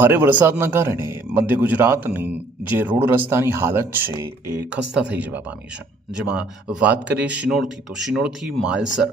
ભારે વરસાદના કારણે મધ્ય ગુજરાતની જે રોડ રસ્તાની હાલત છે એ ખસ્તા થઈ જવા પામી છે. જેમાં વાત કરીએ શિનોરથી, તો શિનોરથી માલસર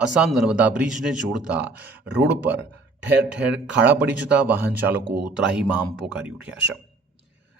અસાન નર્મદા બ્રિજને જોડતા રોડ પર ઠેર ઠેર ખાડા પડી જતા વાહન ચાલકો ત્રાહીમામ પોકારી ઉઠ્યા છે.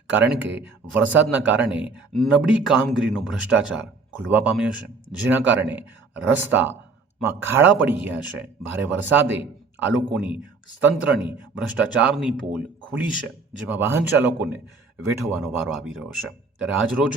કારણ કે વરસાદના કારણે નબળી કામગીરીનો ભ્રષ્ટાચાર ખુલવા પામ્યો છે. જેના કારણે રસ્તામાં ખાડા પડી ગયા છે. ભારે વરસાદે આ લોકોની તંત્રની ભ્રષ્ટાચારની પોલ ખુલી છે, જેમાં વાહન ચાલકોને વેઠવાનો વારો આવી રહ્યો છે. ત્યારે આજરોજ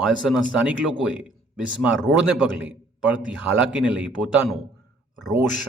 માલસરના સ્થાનિક લોકોએ બિસ્મા રોડને પગલે પડતી હાલાકીને લઈ પોતાનો રોષ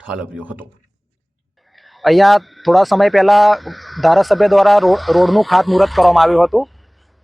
ઠાલવ્યો હતો. અહીંયા થોડા સમય પહેલાં ધારાસભ્ય દ્વારા રોડનું ખાતમુહૂર્ત કરવામાં આવ્યું હતું.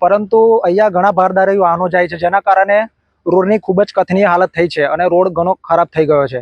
પરંતુ અહીંયા ઘણા ભારદારી વાહનો જાય છે, જેના કારણે રોડની ખૂબ જ કથનીય હાલત થઈ છે અને રોડ ઘણો ખરાબ થઈ ગયો છે.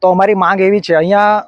તો અમારી માંગ એવી છે. અહીંયા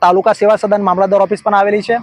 તાલુકા સેવા સદન મામલતદાર ઓફિસ પણ આવેલી છે.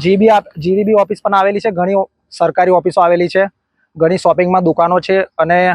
જીબી જીડીબી ઓફિસ પણ આવેલી છે. ઘણી સરકારી ઓફિસો આવેલી છે. ઘણી શોપિંગમાં દુકાનો છે અને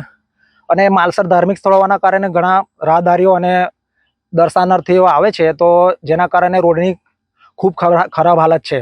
અને માલસર ધાર્મિક સ્થળો હોવાના કારણે ઘણા રાહદારીઓ અને દર્શનાર્થીઓ આવે છે. તો જેના કારણે રોડની ખૂબ ખરા- ખરાબ હાલત છે.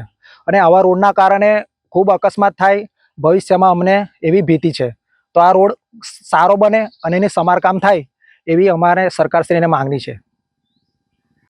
અને આવા રોડના કારણે ખૂબ અકસ્માત થાય. ભવિષ્યમાં અમને એવી ભીતિ છે. તો આ રોડ સારો બને અને એની સમારકામ થાય. એવી અમારે સરકારશ્રીને માંગણી છે.